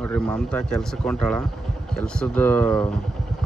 ನೋಡ್ರಿ ಮಮತಾ ಕೆಲ್ಸಕ್ಕೆ ಹೊಂಟಾಳ. ಕೆಲ್ಸದ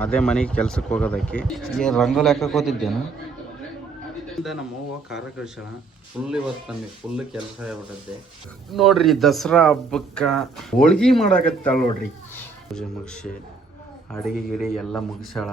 ಅದೇ ಮನೆಗೆ ಕೆಲ್ಸಕ್ಕೆ ಹೋಗೋದಕ್ಕೆ ರಂಗೋಲಿ ಹಾಕಕ್ಕೆ ಹೋತಿದ್ದೇನು ನಮ್ಮ ಅವ್ವ ಖಾರ ಫುಲ್ ಇವತ್ತು ನಮಗೆ ಫುಲ್ ಕೆಲಸ ಆಗ್ಬಿಟ್ಟೈತೆ. ನೋಡ್ರಿ ದಸರಾ ಹಬ್ಬಕ್ಕೆ ಹೋಳ್ಗಿ ಮಾಡಾಕತ್ತಾಳ ನೋಡ್ರಿ. ಪೂಜೆ ಮುಗಿಸಿ ಅಡಿಗೆ ಗಿಡಿ ಎಲ್ಲ ಮುಗಿಸಾಳ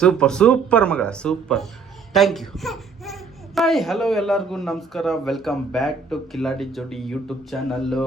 ಸೂಪರ್ ಸೂಪರ್ ಮಗ super thank you hi hello ಎಲ್ಲರಿಗೂ ನಮಸ್ಕಾರ. ವೆಲ್ಕಮ್ ಬ್ಯಾಕ್ ಟು ಕಿಲಾಡಿ ಜೋಡಿ ಯೂಟ್ಯೂಬ್ ಚಾನಲ್ಲು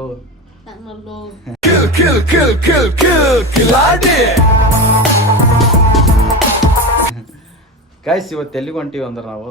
ಗಾಯ್ಸ್ ಇವತ್ತು ಎಲ್ಲಿಗೆ ಹೊಂಟೀವಿ ಅಂದ್ರೆ ನಾವು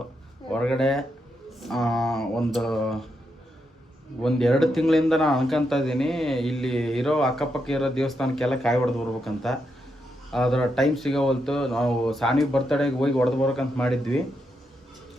ಹೊರಗಡೆ ಒಂದು ಒಂದು ಎರಡು ತಿಂಗಳಿಂದ ನಾನು ಅನ್ಕೊಂತ ಇದ್ದೀನಿ. ಇಲ್ಲಿ ಇರೋ ಅಕ್ಕಪಕ್ಕ ಇರೋ ದೇವಸ್ಥಾನಕ್ಕೆಲ್ಲ ಕಾಯಿ ಹೊಡೆದು ಬರ್ಬೇಕಂತ. ಅದರ ಟೈಮ್ ಸಿಗೋವಲ್ತು ನಾವು ಸಾನಿ ಬರ್ತಡೇಗೆ ಹೋಗಿ ಹೊಡೆದು ಬರ್ಬೇಕಂತ ಮಾಡಿದ್ವಿ.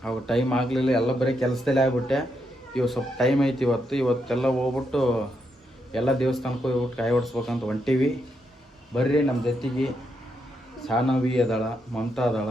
ಅವಾಗ ಟೈಮ್ ಆಗಲಿಲ್ಲ, ಎಲ್ಲ ಬರೀ ಕೆಲಸದಲ್ಲೇ ಆಗಿಬಿಟ್ಟೆ. ಇವತ್ತು ಸ್ವಲ್ಪ ಟೈಮ್ ಐತಿ ಇವತ್ತು. ಇವತ್ತೆಲ್ಲ ಹೋಗ್ಬಿಟ್ಟು ಎಲ್ಲ ದೇವಸ್ಥಾನಕ್ಕೂ ಹೋಗಿ ಕಾಯಿ ಹೊಡ್ಸ್ಬೇಕಂತ ಹೊಂಟೀವಿ. ಬರ್ರಿ ನಮ್ಮ ಜೊತೆಗೆ. ಸಾನವಿ ಅದಾಳ ಮಮತಾ ಅದಾಳ.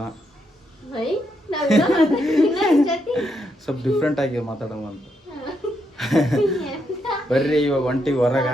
ಸ್ವಲ್ಪ ಡಿಫ್ರೆಂಟ್ ಆಗಿ ಮಾತಾಡೋಣ ಅಂತ. ಬರ್ರಿ ಇವಾಗ ಹೊಂಟಿವಿ ಹೊರಗ.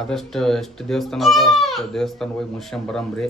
ಆದಷ್ಟು ಎಷ್ಟು ದೇವಸ್ಥಾನ ಅದೋ ಅಷ್ಟು ದೇವಸ್ಥಾನ ಹೋಗಿ ಮುಷ್ಯಂ ಬರಂಬ್ರಿ.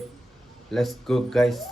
Let's go guys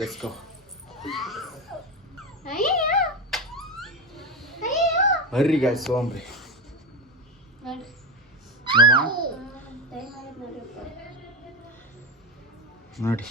let's go ಬರ್ರಿ ಗೈಸ್ ಹೋಗ್ರಿ ನೋಡಿ.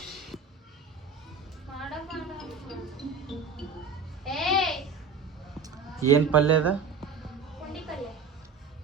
ಏನು ಪಲ್ಯ ಅದ?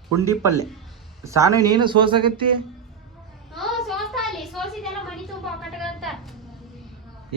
ಪುಂಡಿ ಪಲ್ಯ. ಸಾನು ನೀನು ಸೋಸಾಗತ್ತಿ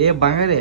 ಏ ಬಂಗಾರಿ.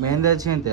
ಮೆಹಂದಿ ಹಚ್ಕೊತಾತ್ತು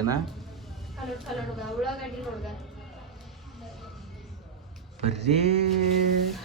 ಬರ್ರಿ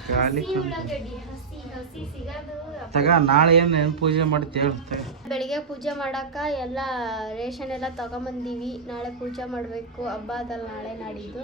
ಖಾಲಿ ತಗ ನಾಳೆ ಏನು ಪೂಜೆ ಮಾಡ್ತಿ ಹೇಳ್ತೆ ಬೆಳಿಗ್ಗೆ ಪೂಜೆ ಮಾಡಾಕ ಎಲ್ಲ ರೇಷನ್ ಎಲ್ಲ ತಗೊಂಬಂದೀವಿ. ನಾಳೆ ಪೂಜೆ ಮಾಡಬೇಕು. ಹಬ್ಬ ಅದಲ್ಲ ನಾಳೆ ನಾಡಿದ್ದು.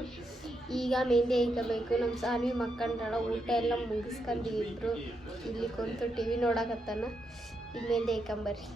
ಈಗ ಮೆಹಂದಿ ಹಾಕಬೇಕು. ನಮ್ಮ ಸಾನ್ವಿ ಮಕ್ಕಂಡ್ರಳ ಊಟ ಎಲ್ಲ ಮುಗಿಸ್ಕೊಂಡು ಇಬ್ರು ಇಲ್ಲಿ ಕುಂತು ಟಿ ವಿ ನೋಡಕತ್ತಾನ. ಈಗ ಮೆಹಂದಿ ಇಕ್ಕಂಬರ್ರಿ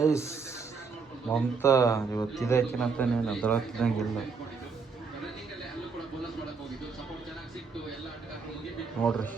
ಐಸ್ ಮಮತಾ ಇವತ್ತಿದಾಕಿನಂತ ನೀನು ಅದಳತ್ತಿದಂಗಿಲ್ಲ ನೋಡ್ರಿ.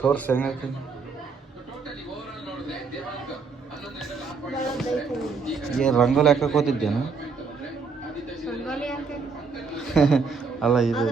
ತೋರ್ಸಿ ಹೆಂಗೈತಿ ಏನು ರಂಗೋಲಿ ಹಾಕಕ್ಕೆ ಹೋತಿದ್ದೇನು? ರಂಗೋಲಿ ಹಾಕಿ. ಅಲ್ಲ ಇದು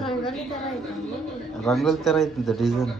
ರಂಗೋಲಿ ಥರ ಐತಿ ಡಿಸೈನ್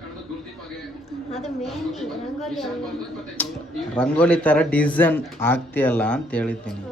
ರಂಗೋಲಿ ಥರ ಡಿಸೈನ್ ಆಗ್ತಿಯಲ್ಲ ಅಂತ ಹೇಳಿದ್ದೀನಿ.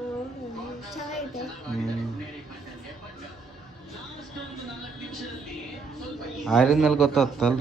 ಆಯ್ರಿನ ಮೇಲೆ ಗೊತ್ತಾಗ್ತಲ್ಲ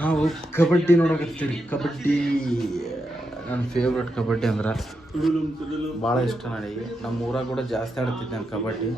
ನಾವು ಕಬಡ್ಡಿ ನೋಡಕತ್ತೀವಿ ಕಬಡ್ಡಿ ನನ್ನ ಫೇವ್ರೇಟ್ ಕಬಡ್ಡಿ ಅಂದ್ರೆ ಭಾಳ ಇಷ್ಟ ನನಗೆ. ನಮ್ಮ ಊರಾಗ ಕೂಡ ಜಾಸ್ತಿ ಆಡ್ತಿದ್ದೆ ನಾನು ಕಬಡ್ಡಿ.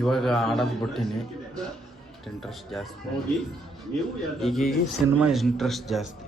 ಇವಾಗ ಆಡೋದು ಬಿಟ್ಟಿನಿ. ಇಂಟ್ರೆಸ್ಟ್ ಜಾಸ್ತಿ ಈಗೀಗ ಸಿನಿಮಾ ಇಂಟ್ರೆಸ್ಟ್ ಜಾಸ್ತಿ.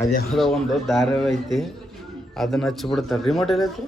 ಅದು ಯಾವುದೋ ಒಂದು ಧಾರಾವಾಹಿ ಐತಿ. ಅದನ್ನ ಹಚ್ಚಿಬಿಡ್ತಾರೆ ರಿಮೋಟ್ ಎಲ್ಲೈತಿ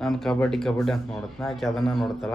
ನಾನು ಕಬಡ್ಡಿ ಕಬಡ್ಡಿ ಅಂತ ನೋಡುತ್ತೆ. ಆಕೆ ಅದನ್ನು ನೋಡ್ತಾಳ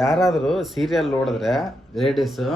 ಯಾರಾದರೂ ಸೀರಿಯಲ್ ನೋಡಿದ್ರೆ ಲೇಡೀಸು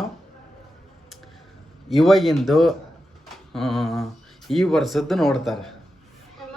ಇವಾಗಿಂದು ಈ ವರ್ಷದ್ದು ನೋಡ್ತಾರೆ.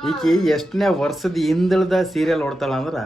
ಈಕೆ ಎಷ್ಟನೇ ವರ್ಷದ ಹಿಂದಳ್ದ ಸೀರಿಯಲ್ ನೋಡ್ತಾಳೆ ಅಂದ್ರೆ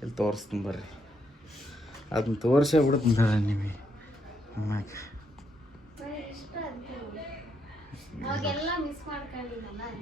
ಇಲ್ಲಿ ತೋರಿಸ್ತೀನಿ ಬರ್ರಿ. ಅದನ್ನ ತೋರಿಸೇ ಬಿಡ್ತೀನಿ ನಿಮಗೆ. ಆಮ್ಯಾಕೆ.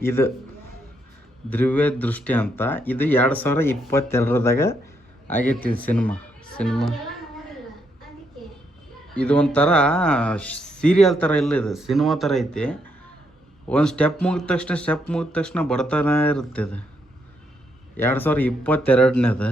ಇದು ದ್ರವ್ಯ ದೃಷ್ಟಿ ಅಂತ. ಇದು ಎರಡು ಸಾವಿರ ಇಪ್ಪತ್ತೆರಡರದಾಗ ಆಗೈತಿ ಸಿನಿಮಾ ಸಿನಿಮಾ. ಇದು ಒಂಥರ ಸೀರಿಯಲ್ ಥರ ಇಲ್ಲ ಇದು, ಸಿನಿಮಾ ಥರ ಐತಿ. ಒಂದು ಸ್ಟೆಪ್ ಮುಗಿದ ತಕ್ಷಣ ಸ್ಟೆಪ್ ಮುಗಿದ ತಕ್ಷಣ ಬರ್ತಾನೆ ಇರುತ್ತೆ ಇದು. ಎರಡು ಸಾವಿರ ಇಪ್ಪತ್ತೆರಡನೇದು.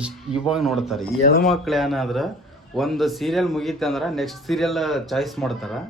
ಇಷ್ಟು ಇವಾಗ ನೋಡ್ತಾರೆ ಹೆಣ್ಮಕ್ಳು ಏನಾದ್ರೆ ಒಂದು ಸೀರಿಯಲ್ ಮುಗೀತಂದ್ರೆ ನೆಕ್ಸ್ಟ್ ಸೀರಿಯಲ್ ಚಾಯ್ಸ್ ಮಾಡ್ತಾರೆ.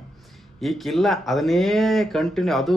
ಈಗಿಲ್ಲ ಅದನ್ನೇ ಕಂಟಿನ್ಯೂ ಅದು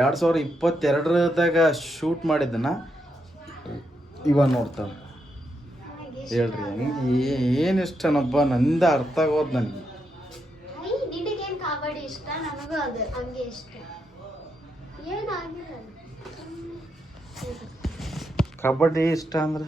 ಎರಡು ಸಾವಿರ ಇಪ್ಪತ್ತೆರಡರದಾಗ ಶೂಟ್ ಮಾಡಿದ್ದನ್ನು ಇವಾಗ ನೋಡ್ತಾರೆ. ಹೇಳ್ರಿ ಹಂಗೆ ಏನು ಇಷ್ಟನಪ್ಪ? ನಂದ ಅರ್ಥ ಆಗೋದು ನನಗೆ ನಿನಗೇನ್ ಕಬಡ್ಡಿ ಇಷ್ಟ? ನನಗೂ ಅದು ಹಂಗೆ ಇಷ್ಟ. ಏನಾಗಿಲ್ಲ ಕಬಡ್ಡಿ ಇಷ್ಟ ಅಂದ್ರೆ?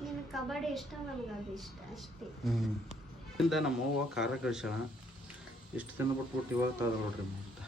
ನಿನಗೆ ಕಬಡ್ಡಿ ಇಷ್ಟ ನನಗೆ ಅದು ಇಷ್ಟ ಅಷ್ಟೇ. ಹ್ಞೂ ಇಂದ ನಮ್ಮ ಅವ್ವ ಖಾರ ಕಳ್ಸ್ಯಾಳ. ಇಷ್ಟು ದಿನ ಬಿಟ್ಬಿಟ್ಟು ಇವಾಗ ತಾದ ನೋಡ್ರಿ ಅಂತ.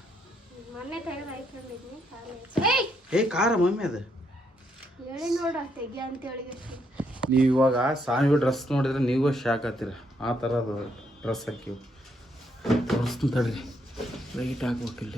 ಮೊನ್ನೆ ತೆಗೆದು ಹಾಕೊಂಡಿದ್ನಿ ಖಾಲಿ ಏಯ್ ಏ ಕಾರ ಮಮ್ಮಿ ಅದು. ಹೇಳಿ ನೋಡ ತೆಗಿ ಅಂತೇಳಿ. ನೀವು ಇವಾಗ ಸಾಮಿ ಡ್ರೆಸ್ ನೋಡಿದ್ರೆ ನೀವು ಶಾಕ್ ಆಗ್ತೀರ. ಆ ಥರದ ಡ್ರೆಸ್ ಹಾಕಿವು ತೋರಿಸ್ತೀನಿ ತಡ್ರಿ. ಲೈಟ್ ಹಾಕ್ಬೇಕಿಲ್ಲ.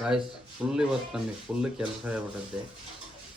ಗಾಯ್ಸ್ ಫುಲ್ ಇವತ್ತು ನಮಗೆ ಫುಲ್ ಕೆಲಸ ಆಗ್ಬಿಟ್ಟೈತೆ.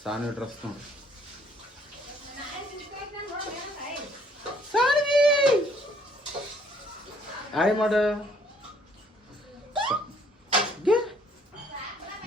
ಸಾನ್ವಿ ಡ್ರೆಸ್ ನೋಡಿ. ಆಯ್ ಮಾಡ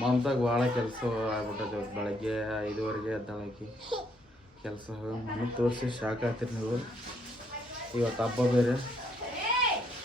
ಮಮತಾಗ ಭಾಳ ಕೆಲಸ ಆಗ್ಬಿಟ್ಟೈತೆ ಇವತ್ತು ಬೆಳಗ್ಗೆ ಐದುವರೆಗೆ ಎದ್ದಾಳಕಿ. ಕೆಲಸ ಮನೆ ತೋರಿಸಿ ಶಾಕ್ ಆಗ್ತೀರಿ ನೀವು. ಇವತ್ತು ಹಬ್ಬ ಬೇರೆ.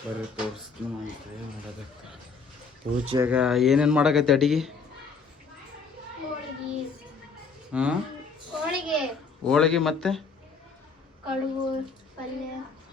ಬರ್ರಿ ತೋರಿಸ್ತೀನಿ ಅಂತ ಮಾಡೋದಾಗ್ತದೆ ಪೂಜೆಗ ಏನೇನು ಮಾಡಕೈತೆ ಅಡಿಗೆ? ಹಾಂ? ಹೋಳಿಗೆ. ಮತ್ತೆ?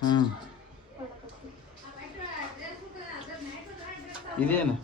ಹ್ಞೂ ಇದೇನು?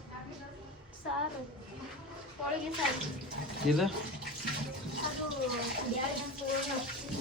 ಇದು?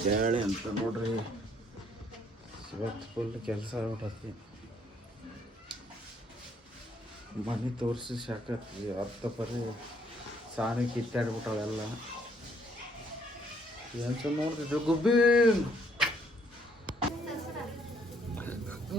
ಬ್ಯಾಳೆ ಅಂತ ನೋಡ್ರಿ. ಇವತ್ತು ಫುಲ್ ಕೆಲಸ ಆಗ್ಬಿಟ್ಟತಿ ಮನೆ ತೋರಿಸಿ ಸಾಕತ್ತಿ ಅರ್ಥ ಪರಿ ಸಾನಿ ಕಿತ್ತಾಡ್ಬಿಟ್ಟವೆಲ್ಲ ಏನು ಚಂದ ನೋಡ್ರಿ ಗುಬ್ಬಿ!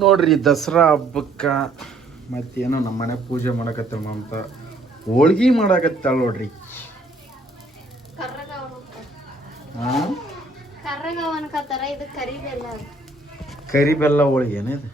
ನೋಡ್ರಿ ದಸರಾ ಹಬ್ಬಕ್ಕೆ ಮತ್ತೇನೋ ನಮ್ಮ ಮನೆ ಪೂಜೆ ಮಾಡಕತ್ತಮ್ಮ ಮಮತ ಹೋಳ್ಗಿ ಮಾಡಾಕತ್ತಾಳ ನೋಡ್ರಿ. ಹಾಂ ಇದು ಕರಿ ಬೆಲ್ಲ. ಕರಿ ಬೆಲ್ಲ ಹೋಳಿಗೆ ಏನಿದು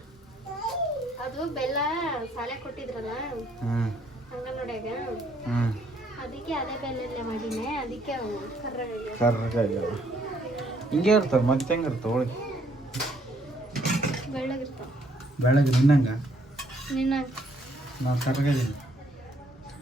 ಅದು ಬೆಲ್ಲ ಸಾಲೆ ಕೊಟ್ಟಿದ್ರಲ್ಲ? ಹಂಗ ನೋಡ್ಯಾಗ ಅದಕ್ಕೆ ಅದೇ ಬೆಲ್ಲಲ್ಲೇ ಮಾಡಿನೇ ಅದಕ್ಕೆ ಅವು ಕರ್ರಗ ಹಿಂಗೆ ಇರ್ತಾವ ಮತ್ತೆ ಹೆಂಗೆ ಇರ್ತವೆ ಹೋಳಿಗೆ? ಬೆಳ್ಳಗಿರ್ತಾವ. ಬೆಳಗ್ಗೆ ನಿನ್ನಂಗ? ನಿನ್ನ ನಾವು ಕರ್ರಗದೀನಿ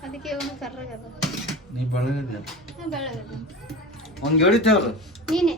ಅದಕ್ಕೆ ಅವನು ಕರ್ರಗದ. ನೀ ನೀನೆ.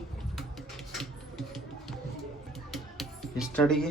ಇಷ್ಟು ಅಡಿಗೆ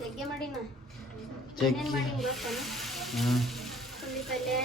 ಜಗ್ಗೆ ಮಾಡಿನ? ಜಗ್ಗಿ. ಗೊತ್ತಾನ? ಪಲ್ಯ.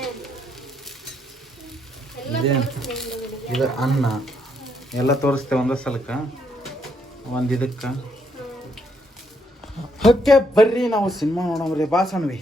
ಇದೇನು? ತೋರಿಸ್ತೀನಿ ಇದು ಅನ್ನ. ಎಲ್ಲ ತೋರಿಸ್ತೇವೆ ಒಂದ ಸಲಕ್ಕ. ಒಂದು ಇದಕ್ಕೆ. ಓಕೆ ಬರ್ರಿ ನಾವು ಸಿನಿಮಾ ನೋಡೋಣ ಬಾ ಸಣ್ವಿ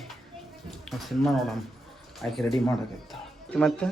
ಸಿನಿಮಾ ನೋಡಮ್ ಆಕೆ ರೆಡಿ ಮಾಡಕತ್ತ ಮತ್ತೆ?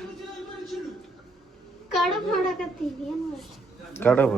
ಕಡಬ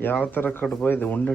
ಯಾವ ಥರ ಕಡಬ? ಇದು ಉಂಡೆ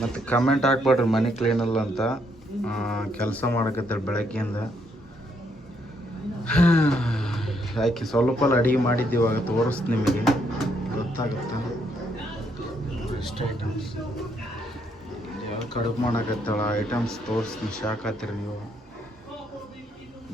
ಮತ್ತು ಕಮೆಂಟ್ ಹಾಕ್ಬೇಡ್ರಿ ಮನೆ ಕ್ಲೀನ್ ಅಲ್ಲ ಅಂತ. ಕೆಲಸ ಮಾಡಕತ್ತಾಳೆ ಬೆಳಗ್ಗೆಯಿಂದ. ಆಕೆ ಸ್ವಲ್ಪ ಅಡಿಗೆ ಮಾಡಿದ್ದು ಇವಾಗ ತೋರಿಸ್ತು ನಿಮಗೆ. ಗೊತ್ತಾಗುತ್ತೆ? ಇಷ್ಟ ಐಟಮ್ಸ್ ಕಡುಬು ಮಾಡಕತ್ತಾಳ ಐಟಮ್ಸ್ ತೋರಿಸ್ತೀನಿ ಶಾಕ್ ಆತೀರಿ ನೀವು.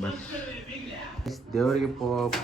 ಬರ್ರಿ. ದೇವರಿಗೆ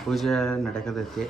ಪೂಜೆ ನಡಕತೈತಿ.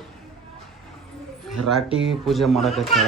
ರಾಟಿ ಪೂಜೆ ಮಾಡಕತ್ತಾಳ.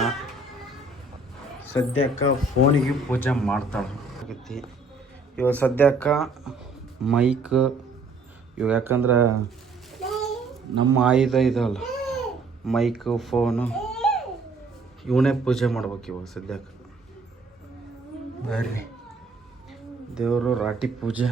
ಸದ್ಯಕ್ಕೆ ಫೋನಿಗೆ ಪೂಜೆ ಮಾಡ್ತಾಳೆ. ಆಗತ್ತಿ ಇವಾಗ ಸದ್ಯಕ್ಕೆ ಮೈಕ್ ಇವಾಗ ಯಾಕಂದ್ರೆ ನಮ್ಮ ಆಯುಧ ಇದಲ್ಲ. ಮೈಕ್ ಫೋನು ಇವನೇ ಪೂಜೆ ಮಾಡ್ಬೇಕು ಇವಾಗ ಸದ್ಯಕ್ಕೆ. ಬರ್ರಿ. ದೇವರು ರಾಟಿ ಪೂಜೆ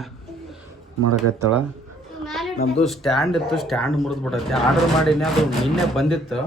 ಮಾಡಕತ್ತಾಳ. ನಮ್ಮದು ಸ್ಟ್ಯಾಂಡ್ ಇತ್ತು ಸ್ಟ್ಯಾಂಡ್ ಮುರಿದು ಬಿಟ್ಟೈತೆ ಆರ್ಡರ್ ಮಾಡಿನಿ, ಅದು ನಿನ್ನೆ ಬಂದಿತ್ತು.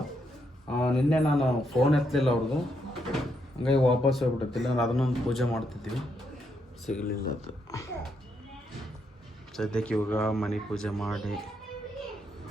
ನಿನ್ನೆ ನಾನು ಫೋನ್ ಎತ್ತಲಿಲ್ಲ ಅವ್ರದ್ದು ಹಂಗಾಗಿ ವಾಪಸ್ ಹೋಗ್ಬಿಟ್ಟೈತಿಲ್ಲ ನಾನು ಅದನ್ನೊಂದು ಪೂಜೆ ಮಾಡ್ತಿದ್ವಿ. ಸಿಗಲಿಲ್ಲ ಅದು. ಸದ್ಯಕ್ಕೆ ಇವಾಗ ಮನೆ ಪೂಜೆ ಮಾಡಿ,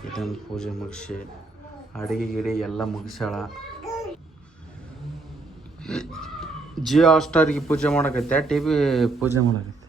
ಇದೊಂದು ಪೂಜೆ ಮುಗಿಸಿ, ಅಡುಗೆ ಗಿಡಿ ಎಲ್ಲ ಮುಗಿಸ್ಯಾಳ. ಜಿಯೋ ಹಾಟ್ಸ್ಟಾರಿಗೆ ಪೂಜೆ ಮಾಡಕೈತೆ ಟಿ ವಿ ಪೂಜೆ ಮಾಡಕತ್ತೆ.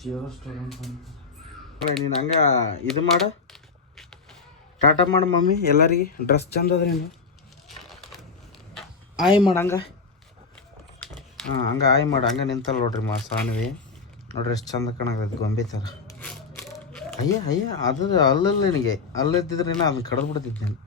ಜಿಯೋ ಸ್ಟಾರ್ ಅಂತ ನೀನು ಹಂಗ ಇದು ಮಾಡ. ಟಾಟಾ ಮಾಡು ಮಮ್ಮಿ, ಎಲ್ಲರಿಗೆ. ಡ್ರೆಸ್ ಚಂದ ಅದ ನೀನು ಆಯ್ ಮಾಡ ಹಂಗ. ಹಾಂ, ಹಂಗ ಆಯ್ ಮಾಡು. ಹಂಗ ನಿಂತಲ್ಲ ನೋಡ್ರಿ ಮಾ ಸಾನ್ವಿ. ನೋಡ್ರಿ ಎಷ್ಟು ಚಂದ ಕಾಣಕತ್ತೆ ಗೊಂಬೆ ಥರ ಅಯ್ಯ ಅಯ್ಯ, ಅದು ಅಲ್ಲಲ್ಲ ನಿನಗೆ. ಅಲ್ಲಿದ್ದಿದ್ರೆ ನೀನು ಅದನ್ನ ಕಡ್ದು ಬಿಡ್ತಿದ್ದೆ ನಾನು.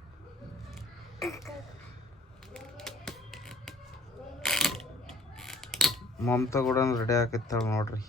ಮಮತಾ ಕೂಡ ರೆಡಿ ಆಕೈತಾಳ ನೋಡ್ರಿ.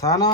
ಸಾನಾ,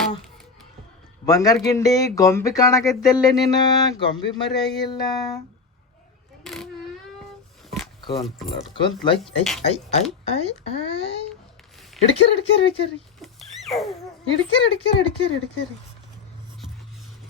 ಬಂಗಾರ ಗಿಂಡಿ ಗೊಂಬಿ ಕಾಣಕೈತಲ್ಲೇ ನೀನು? ಗೊಂಬಿ ಮರಿ ಆಗಿಲ್ಲ ಕುಂತ್ಲ ಕುಂತ್ಲ. ಐ ಐ ಐ ಐ ಐ ಹಿಡ್ಕೇರಿ ಹಿಡ್ಕೇರಿ ಹಿಡ್ಕೇರಿ. ಹಿಡ್ಕೇರಿ ಹಿಡ್ಕೇರಿ ಹಿಡ್ಕೇರಿ ಹಿಡ್ಕೇರಿ.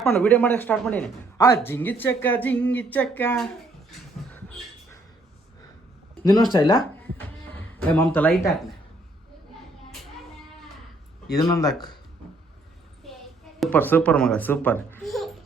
ಮಾಡು ವಿಡಿಯೋ ಮಾಡಕ್ಕೆ ಸ್ಟಾರ್ಟ್ ಮಾಡೀನಿ. ಆ, ಜಿಂಗಿ ಚಕ್ಕ ಜಿಂಗಿ ಚಕ್ಕ. ನಿನ್ನಷ್ಟ ಇಲ್ಲ ಏ, ಮಮತ ಲೈಟ್ ಹಾಕ್ಲಿ. ಇದನ್ನೊಂದು ಸೂಪರ್ ಸೂಪರ್ ಮಗ, ಸೂಪರ್.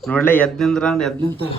ನೋಡ್ಲೆ, ಎದ್ ನಿಂದ್ರ ಅಂದ್ರೆ ಎದ್ ನಿಂತಾರ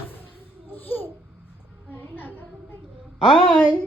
ಆಯ್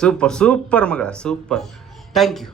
ಸೂಪರ್ ಸೂಪರ್ ಮಗ, super. Thank you.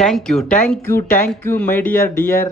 Thank you thank you thank you, my dear dear.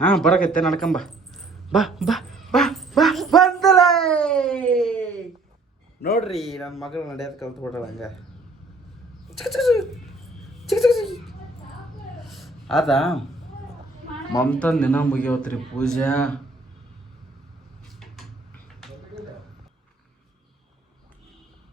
ಹಾಂ, ಬರಕತ್ತೆ, ನಡ್ಕಂಬ. ಬಾ ಬಾ. ಬಂದಲ! ನೋಡ್ರಿ ನನ್ನ ಮಗಳು ನಡೆಯೋದು ಕಲ್ತ್ಬಿಟ್ಟಾಳ ಹಂಗ. ಆತ? ಮಮತನ್ ದಿನ ಮುಗಿಯೋತ್ರಿ ಪೂಜಾ.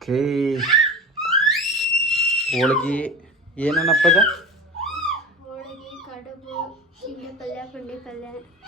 ಕೇ ಹೋಳ್ಗಿ ಏನೇನಪ್ಪ ಇದು?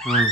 ಹಾಂ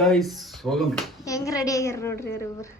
ಗಾಯ್ಸ್ ಹೋಗಮ್ ಹೆಂಗ್ ರೆಡಿ ಆಗ್ಯಾರ ನೋಡ್ರಿ ಇವ್ರಿಬ್ರು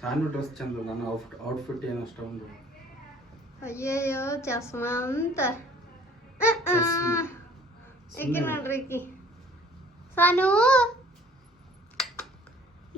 ಸಾನು ಡ್ರೆಸ್ ಚಂದ ನನ್ನ ಔಟ್ ಔಟ್ಫಿಟ್ ಏನು ಅಷ್ಟೊಂದು ಅಯ್ಯಯ್ಯೋ ಚಸ್ಮಾ ಅಂತ. ಈಕಿ ನೋಡ್ರಿ ಈಕಿ? ಸಾನು?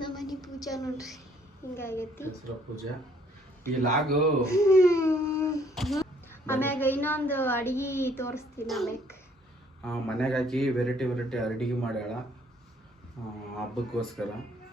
ನಮ್ಮನಿ ಪೂಜಾ ನೋಡ್ರಿ ಹಿಂಗಾಗೈತಿ ಪೂಜಾ. ಈ ಲಾಗು. ಆಮ್ಯಾಗ ಇನ್ನೊಂದು ಅಡಿಗೆ ತೋರಿಸ್ತೀನಿ ಆಮ್ಯಾಗ ಮನೆಗೆ ಹಾಕಿ ವೆರೈಟಿ ವೆರೈಟಿ ಅಡಿಗೆ ಮಾಡ್ಯಾಳ. ಹಬ್ಬಕ್ಕೋಸ್ಕರ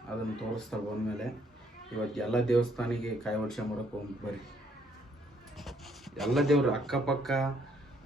ಅದನ್ನು ತೋರಿಸ್ತಾ ಬಂದಮೇಲೆ ಇವತ್ತು ಎಲ್ಲ ದೇವಸ್ಥಾನಿಗೆ ಕಾಯಿ ವರ್ಷ ಮಾಡೋಕೆ ಹೋಗಿ ಬರ್ರಿ. ಎಲ್ಲ ದೇವರು ಅಕ್ಕಪಕ್ಕ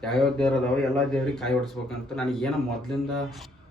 ಯಾವ್ಯಾವ ದೇವ್ರು ಅದಾವೆ ಎಲ್ಲ ದೇವ್ರಿಗೆ ಕಾಯಿ ಹೊಡಿಸ್ಬೇಕಂತ ನನಗೆ ಏನೋ ಮೊದಲಿಂದ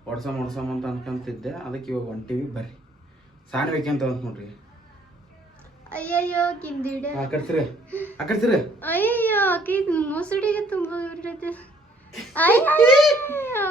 ಹೊಡ್ಸಮ್ ಹೊಡ್ಸಮ್ ಅಂತ ಅನ್ಕೊಂತಿದ್ದೆ. ಅದಕ್ಕೆ ಇವಾಗ ಹೊಂಟಿವಿ ಬರ್ರಿ. ಸಾನ್ಬೇಕಂತ ಅಂತ ನೋಡ್ರಿ. ಅಯ್ಯೋ ಕಿಂದಿಡ. ಆ ಕಡ್ಸಿರಿ ಆ ಕಡ್ಸಿರಿ ಅಯ್ಯಯ್ಯೋ ಆಕಿ ಮುಸುಡಿಗೆ ತುಂಬ ಅಯ್ಯಯ್ಯೋ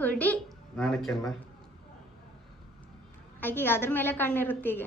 ಗುಡಿ. ನಾನಕ್ಕೆಲ್ಲ ಆಕಿಗೆ ಅದ್ರ ಮೇಲೆ ಕಣ್ಣಿರುತ್ತೆ ಈಗ.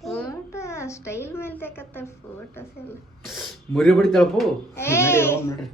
ಫೋಟೋ ಸ್ಟೈಲ್ ಮೇಲೆ ತೆಕತ್ತ ಫೋಟೋಸ್ ಎಲ್ಲ. ಮುರಿ ಬಡಿತಾಳಪ್ಪು ಏ. ನಡಿ ಹೋಗ್ ನಡ್ರಿ.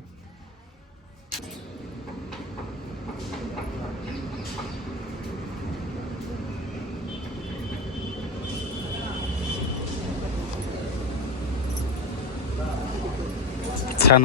ಛಾನ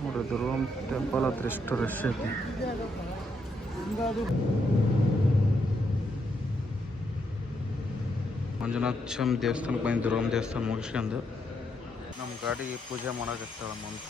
ನೋಡಿದ್ರು ರೋಮ್ ಟೆಂಪಲ್ ಹತ್ರ ಎಷ್ಟು ರಶ್ ಐತಿ. ಮಂಜುನಾಥ್ ಸ್ವಾಮಿ ದೇವಸ್ಥಾನಕ್ಕೆ ಬಂದಿದ್ದು ರೋಮ್ ದೇವಸ್ಥಾನ ಮುಗಿಸ್ಕೊಂಡು. ನಮ್ಮ ಗಾಡಿಗೆ ಪೂಜೆ ಮಾಡಕತ್ತಾಳ ಮಂತ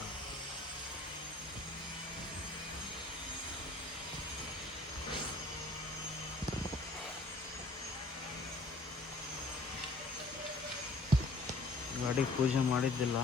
ಗಾಡಿ ಪೂಜೆ ಮಾಡಿದ್ದಿಲ್ಲ.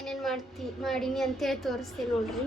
ಏನೇನು ಮಾಡ್ತಿ, ಮಾಡೀನಿ ಅಂತೇಳಿ ತೋರಿಸ್ತೀನಿ ನೋಡ್ರಿ.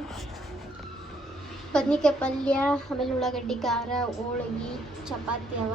ಬದ್ನಿಕಾಯಿ ಪಲ್ಯ, ಆಮೇಲೆ ಉಳ್ಳಾಗಡ್ಡಿ ಖಾರ, ಹೋಳ್ಗಿ, ಚಪಾತಿ ಅವ.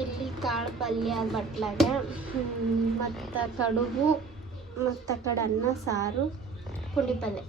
ಇಲ್ಲಿ ಕಾಳು ಪಲ್ಯ ಬಟ್ಲಾಗ ಮತ್ತು ಕಡುಬು, ಮತ್ತು ಕಡನ್ನ ಕಡೆ ಅನ್ನ, ಸಾರು, ಪುಂಡಿ ಪಲ್ಯ.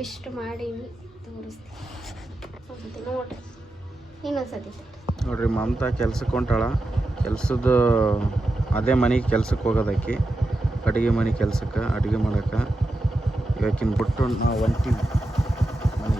ಇಷ್ಟು ಮಾಡೀನಿ ತೋರಿಸ್ತೀನಿ. ನೋಡ್ರಿ. ಇನ್ನೊಂದ್ಸತಿ. ನೋಡ್ರಿ ಮಮತಾ ಕೆಲ್ಸಕ್ಕೆ ಹೊಂಟಾಳ. ಕೆಲ್ಸದ ಅದೇ ಮನೆಗೆ ಕೆಲ್ಸಕ್ಕೆ ಹೋಗೋದಕ್ಕೆ, ಅಡುಗೆ ಮನೆ ಕೆಲ್ಸಕ್ಕೆ, ಅಡುಗೆ ಮಾಡೋಕ್ಕೆ. ಇವಾಗಿನ ಬಿಟ್ಟು ನಾವು ಹೊಂಟೀವಿ ಮನೆ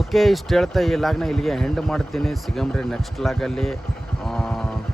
ಓಕೆ, ಇಷ್ಟು ಹೇಳ್ತಾ ಈ ಲಾಗ್ನ ಇಲ್ಲಿಗೆ ಹೆಂಡ್ ಮಾಡ್ತೀನಿ. ಸಿಗಮ್ರಿ ನೆಕ್ಸ್ಟ್ ಲಾಗಲ್ಲಿ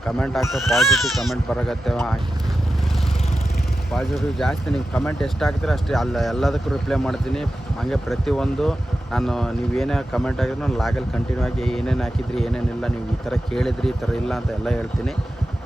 ಕಮೆಂಟ್ ಹಾಕ್ತಾ ಪಾಸಿಟಿವ್ ಕಮೆಂಟ್ ಬರಕತ್ತೇವ. ಪಾಸಿಟಿವ್ ಜಾಸ್ತಿ ನೀವು ಕಮೆಂಟ್ ಎಷ್ಟು ಹಾಕ್ತೀರ ಅಷ್ಟೇ, ಅಲ್ಲ, ಎಲ್ಲದಕ್ಕೂ ರಿಪ್ಲೈ ಮಾಡ್ತೀನಿ. ಹಾಗೆ ಪ್ರತಿಯೊಂದು ನಾನು ನೀವು ಏನೇ ಕಮೆಂಟ್ ಹಾಕಿದ್ರು ನಾನು ಲಾಗಲ್ಲಿ ಕಂಟಿನ್ಯೂ ಆಗಿ ಏನೇನು ಹಾಕಿದ್ರಿ, ಏನೇನಿಲ್ಲ, ನೀವು ಈ ಥರ ಕೇಳಿದ್ರಿ, ಈ ಥರ ಇಲ್ಲ ಅಂತ ಎಲ್ಲ ಹೇಳ್ತೀನಿ.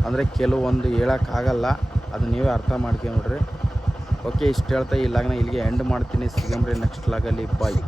ಅಂದರೆ ಕೆಲವೊಂದು ಹೇಳೋಕ್ಕಾಗಲ್ಲ ಅದು ನೀವೇ ಅರ್ಥ ಮಾಡ್ಕೊಂಡ್ರಿ ಓಕೆ ಇಷ್ಟು ಹೇಳ್ತಾ ಈ ಇಲ್ಲಿಗೆ ಎಂಡ್ ಮಾಡ್ತೀನಿ. ಸಿಗಮ್ರಿ ನೆಕ್ಸ್ಟ್ ಲಾಗಲ್ಲಿ ಬಾಯ್